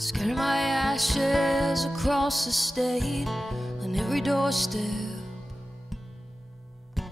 Scatter my ashes across the state on every doorstep.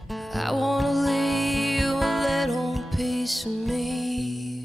I wanna leave a little piece of me.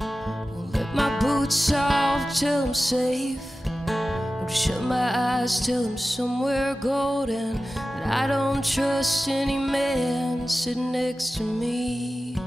Won't let my boots off till I'm safe. Won't shut my eyes till I'm somewhere golden. And I don't trust any man sitting next to me.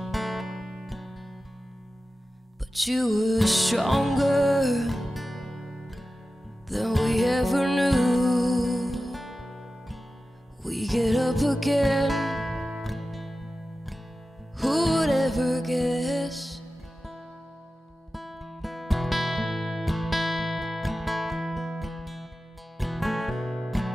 But you were stronger than we ever knew. We get up again. Who would ever guess?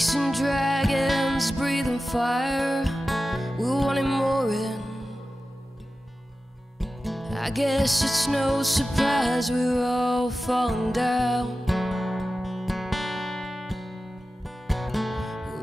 Chasing dragons, breathing fire. We're wanting more in. I guess it's no surprise we're all falling down.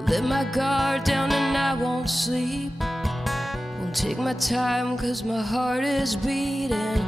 Let my guard down and I won't sleep. Won't take my time cause my heart is beating.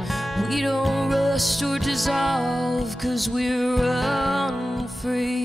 We don't rust or dissolve cause we're unfree.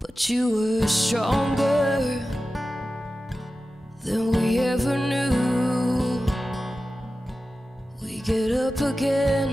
But you were stronger than we ever knew. We get up again.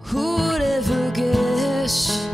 Who would ever guess?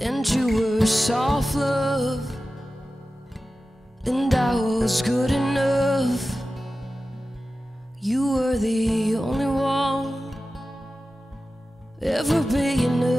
And you were soft love, and I was good enough. You were the only one ever big enough.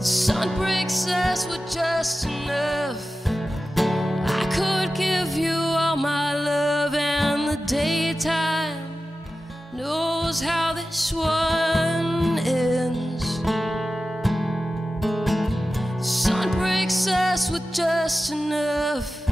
The sun breaks us with just enough. I could give you all my love, and the daytime knows how this one ends. The sun breaks us with just enough.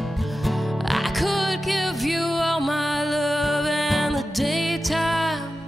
I could give you all my love, and the daytime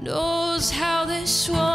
knows how this one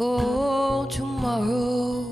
Oh, tomorrow,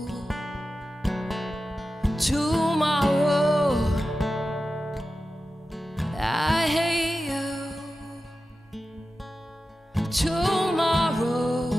tomorrow, I hate you. Tomorrow,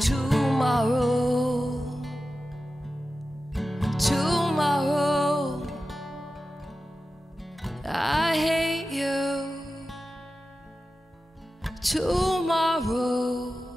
tomorrow, tomorrow, I hate you. Tomorrow.